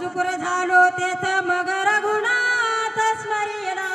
चुकुर झालो तेथ मग रघुनाथ स्मरिला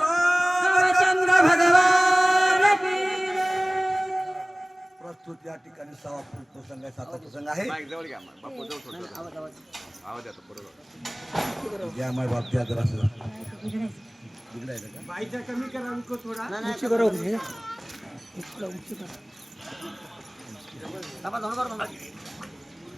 रामचंद्र भगवान. प्रस्तुत या ठिकाणी सवा प्रसंग आहे साता प्रसंग आहे. बापू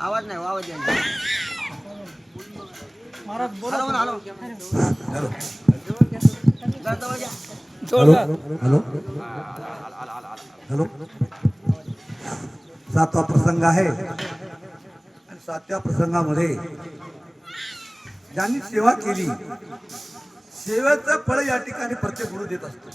आवाज नाही आवाज हॅलो हॅलो. हॅलो सातवा प्रसंग आहे. आणि सातव्या प्रसंगामध्ये ज्यांनी सेवा केली सेवेचं फळ या ठिकाणी प्रत्येक गुरु देत असतो.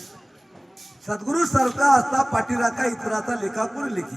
सद्गुरु सारखा असता पाठीराखा इतराचा लेखापूर लेखी.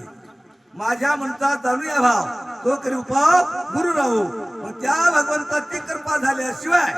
माझ्या म्हणता जाणूया भाव. तो करी उपाव गुरु राहू. मग त्या भगवंताची कृपा झाल्याशिवाय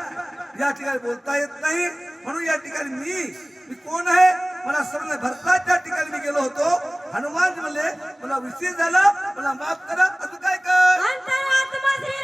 या ठिकाणी बोलता येत नाही. म्हणून या ठिकाणी मी मी कोण आहे? मला समज भरताच्या ठिकाणी मी गेलो होतो. हनुमान म्हणले मला विषय झाला. मला माफ करा. अजून काय कर? अंतरात्मा श्री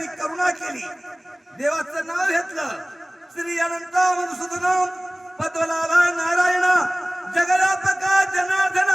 या करुणा केली. देवाचं नाव घेतलं. श्री अनंत मधुसूदनम पद्मलाभा नारायण. जगदापका जनार्दन.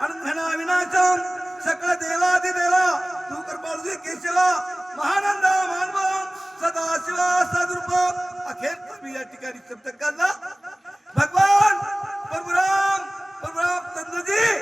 अनघना विनाशम सकळ देवादिदेवा तू कृपाळू केशवा. महानंद मानव सदाशिवा सदरूप. अखेर मी या ठिकाणी शब्द काढला भगवान परशुराम परशुराम चंद्रजी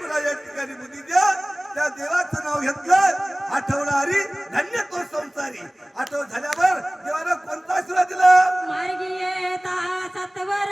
मला या ठिकाणी बुद्धी द्या. त्या देवाचं नाव घेतलं आठवणारी धन्य तो संसारी. आठव झाल्यावर देवानं कोणता आशीर्वाद दिला? मार्गी येता सत्वर.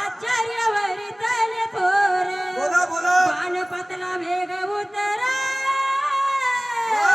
आचार्य वरितले थोर. बोला बोला. पानपतला भेग उतर वा.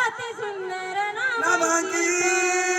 अति सुंदर नामांकित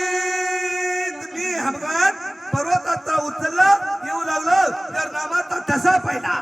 मी भगवान पर्वताचा उचलला येऊ लागलं तर नामाचा ठसा पाहिला.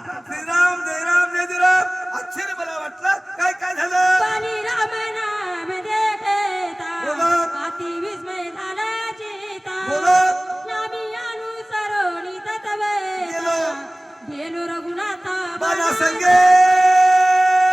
बाला संगे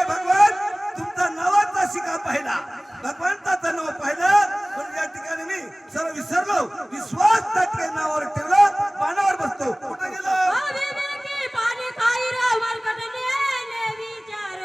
भगवान तुमचा नावाचा शिका पाहिला. भगवंताचं नाव पाहिलं. पण या ठिकाणी मी सर्व विसरलो. विश्वास त्या नावावर ठेवला. पानावर बसतो. कुठे गेलो? अविवेकी पाणी खाई रे मरकटलेले विचार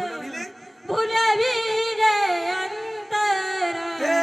बोलविले? फुलविले अंतर हे.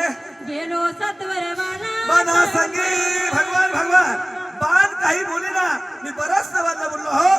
गेलो सत्वर बाणा बाणा संगी भगवान भगवान बाण काही बोले ना मी बराच सवाल बोललो हो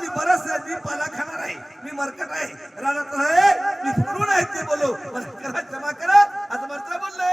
मी बरस मी पाला खाणार आहे मी मरकट आहे. रानात आहे मी फुरून आहे ते बोलो. पण करा क्षमा करा. आता मात्र बोलले.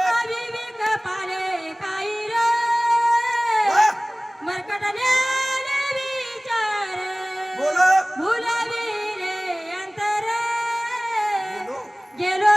गेलो.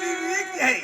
विवेकी आहे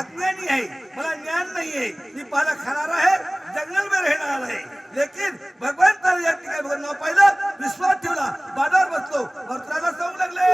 अज्ञानी आहे मला ज्ञान नाही आहे मी पाला खाणार आहे जंगल में रहने वाला है लेकिन भगवान तर या ठिकाणी भगवान नाव पाहिलं विश्वास ठेवला बाजावर बसलो भरताना सांगू लागले।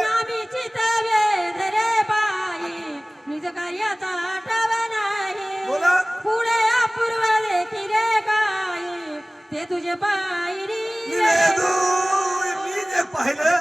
निज कार्याचा आठवा नाही। बोला. पुढे अपूर्व देखील काही ते तुझे पायरी मी जे पाहिलं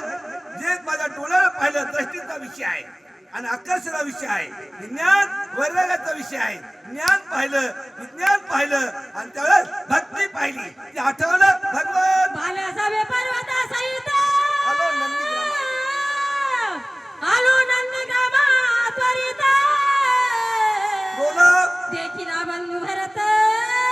जे माझ्या डोळ्याला पाहिलं दृष्टीचा विषय आहे. आणि आकर्षणा विषय आहे. विज्ञान वैरागाचा विषय आहे. ज्ञान पाहिलं विज्ञान पाहिलं आणि त्यावेळेस भक्ती पाहिली. ती आठवलं भगवान.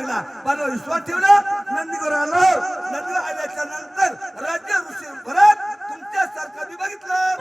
लागला मला विश्वास ठेवला? नंदीगोर आलो. नंदीगोर आल्याच्यानंतर राज्य ऋषी भरत. तुमच्या सारखं मी बघितलं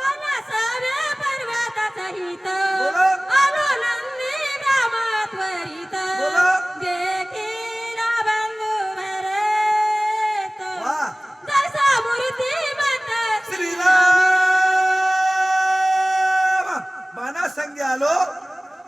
माना संगे आलो.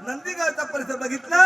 नंदीगावचा परिसर बघितला.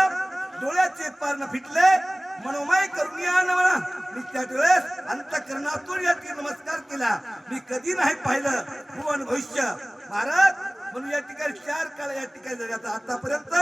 डोळ्याचे पर्ण फिटले. मनोमय करून या म्हणा मी त्या वेळेस अंतकरणातून याची नमस्कार केला. मी कधी नाही पाहिलं. भुवन भविष्य. भारत म्हणून या ठिकाणी चार काळ या ठिकाणी जगाचा आतापर्यंत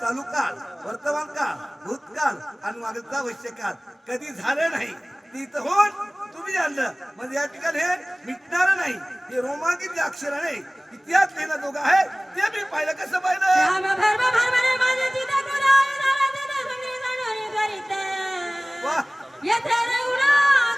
चालू काळ वर्तमान काळ भूतकाळ आणि मागचा भविष्यकाळ कधी झालं नाही. तिथं इथं होऊन तुम्ही जाणलं म्हणजे या ठिकाणी हे मिटणार नाही. हे रोमांकित अक्षर आहे. इतिहास लिहिणं दोघं आहे. ते मी पाहिलं. कसं पाहिलं?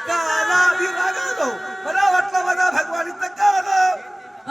काला मी रागावलो मला वाटलं माझा भगवान इथं का आलं?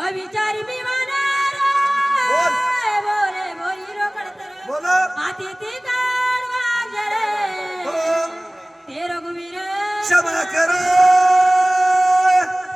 अविचारी बोल. बोले ती वाजरे हो. ते रघुवीर. क्षमा करा.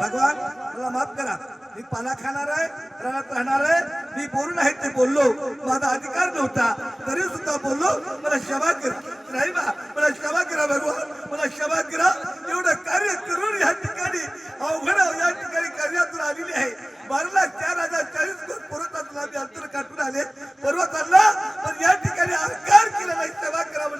भगवान मला माफ करा. मी पाला खाणार आहे रानात राहणार आहे. मी बोलू नाही ते बोललो. माझा अधिकार नव्हता. तरी सुद्धा बोललो. मला क्षमा कर. नाही बा. मला क्षमा करा भगवान. मला क्षमा करा. एवढं कार्य करून या ठिकाणी अवघड या ठिकाणी कार्यातून आलेली आहे. बारा लाख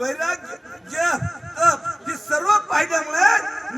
वैराग्य जप तप हे सर्व पाहिल्यामुळे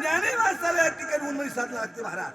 ज्ञानी माणसाला या ठिकाणी उन्मळी साधला लागते महाराज.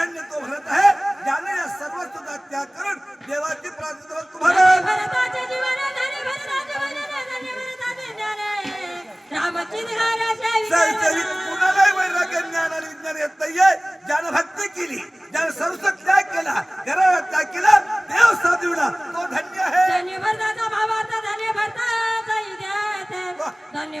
धन्य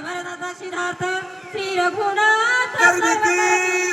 सिद्धार्थ. श्री रघुनाथ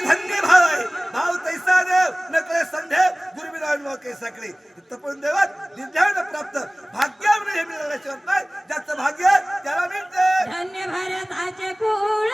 धन्य भाव आहे भाव तैसा देव. नकळे संधे गुरुविराज के सकळे तपन देवात निध्यान प्राप्त. भाग्यावर हे मिळाल्याशिवाय नाही ज्याचं भाग्य त्याला मिळते. धन्य भरताचे कुळ.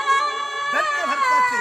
धन्य भरताचे.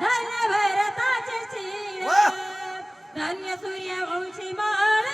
धन्य भरताचे वाह. धन्य सूर्यवंशी माळ.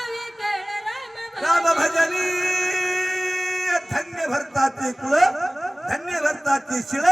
अविकळ राम राम भज. भजनी. धन्य ते कुळ धन्य भरतात ते शिळ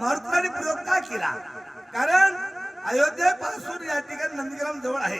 मारुतीने प्रयोग का केला? कारण अयोध्येपासून या ठिकाणी नंदीग्राम जवळ आहे.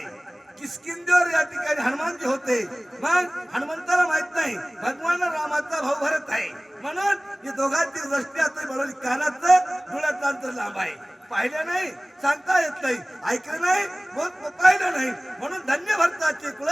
किसकिंदेवर या ठिकाणी हनुमानजी होते. मग हनुमंताला माहीत नाही भगवान रामाचा भाऊ भरत आहे. म्हणून या दोघांची दृष्टी आता बनवली कानाचं डोळ्यात अंतर लांब आहे. पाहिलं नाही सांगता येत नाही ऐकलं नाही बोल पाहिलं नाही. म्हणून धन्य भरताचे कुळ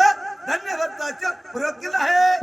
धन्य भरताचे प्रयोग केला आहे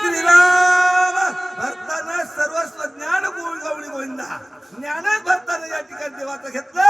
श्रीराम. भरताना सर्वस्व ज्ञान गोळी गोविंदा. ज्ञानच भरताना या ठिकाणी देवाचं घेतलं.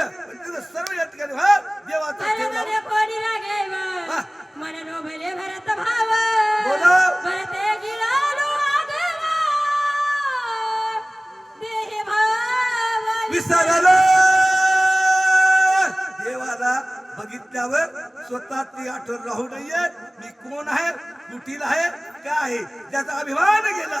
बघितल्यावर स्वतःची आठवण राहू नये. मी कोण आहे? कुठील आहे? काय आहे? त्याचा अभिमान गेला.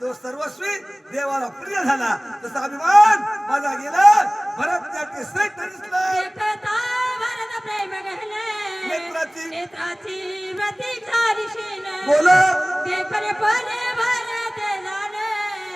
तो सर्वस्वी देवाला प्रिय झाला. तसा अभिमान माझा गेला. भरत त्या श्रेष्ठ दिसला बोल.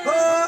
हो.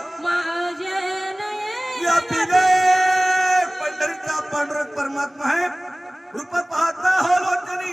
पंढरीचा पांडुरंग परमात्मा आहे. रूप पाहता हो लोचनी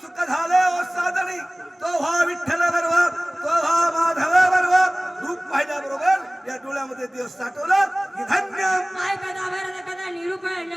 सुख झाले ओ साधनी तो व्हा विठ्ठल बरोबर तो व्हा माधव बरोबर रूप पाहिल्याबरोबर या डोळ्यामध्ये देव साठवला. की धन्य. काय कदा भरत कदा निरूपण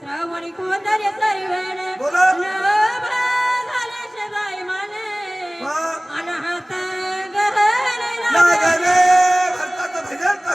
श्रवणी कोंदर्य सर्वण बोला.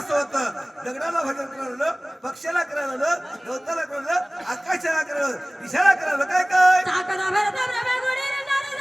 वा. होत. होतं दगडाला भजन करायला पक्षाला करायला गवताला करायला आकाशाला करायला दिशाला करायला काय काय? चाकरा भरता ब्रह्मगुडी रंगारी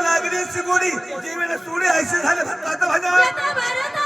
लागली सिगोडी सोडी ऐसे झाले भक्ताचं भजन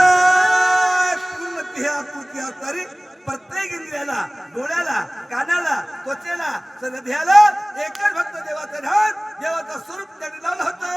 पूर्ण आकृती अवतारी प्रत्येक इंद्रियाला डोळ्याला कानाला त्वचेला सगळ्याला एकच भक्त देवाचं ध्यान देवाचं स्वरूप त्यांनी लावलं होतं.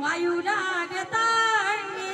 वायू लागता.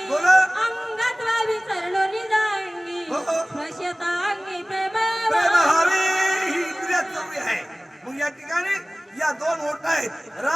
बोला. अंगात विसरलो निजांगी हो, हो. स्पश्यता अंगी प्रेम प्रेमभावी ही इंद्रिया चौरी आहे मग या ठिकाणी या दोन ओट आहेत र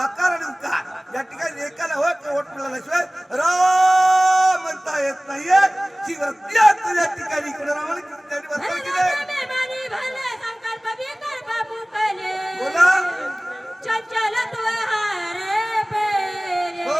अकार आणि उकार. या ठिकाणी एकाला होय किंवा ओट मिळाल्याशिवाय र म्हणता येत नाहीये. ही आहे या ठिकाणी. कोणाला बोला. पेरे. हो.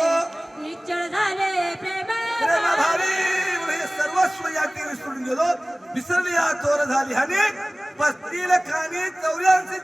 झाले प्रेम हे सर्वस्व या ठिकाणी विसरून गेलो. विसरली या चोर झाली आणि पस्तील खाणी चौऱ्याऐंशी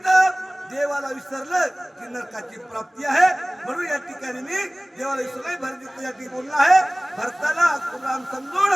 देवाला विसरलं. की नरकाची प्राप्ती आहे. म्हणून या ठिकाणी मी देवाला विसरलोय भरती या बोलला आहे भरताला राम समजून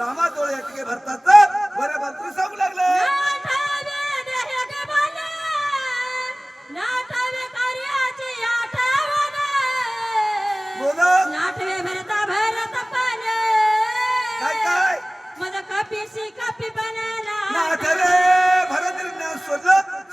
रामाजवळ या ठिकाणी भरताचं बरे मंत्री सांगू लागले.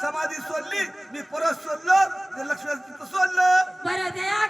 समाधी सोडली मी परत सोडलो. ते परत या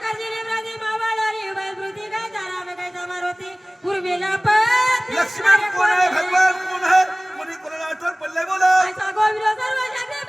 वैभृती काय काय पूर्वीला पत लक्ष्मण कोण आहे? भगवान कोण आहे? कोणी कोणाला आठवण पडलंय बोला. गोविंद सर्व शक्ती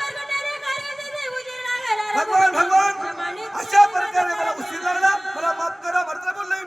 लागला. भगवान भगवान. अशा प्रकारे मला उशीर लागला. मला माफ करा भरता बोलले.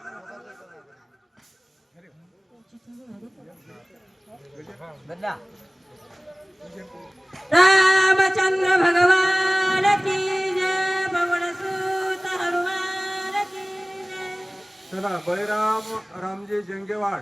रामचंद्र भगवान की चला बळीराम रामजी जंगेवाड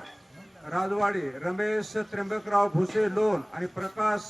राजवाडी रमेश त्र्यंबकराव भुसे लोन आणि प्रकाश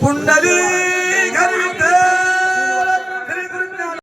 कुंडली घरी